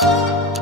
you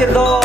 que dó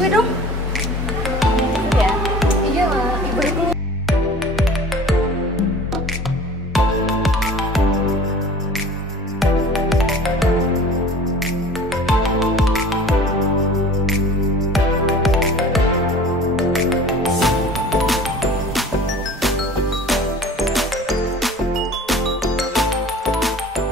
virus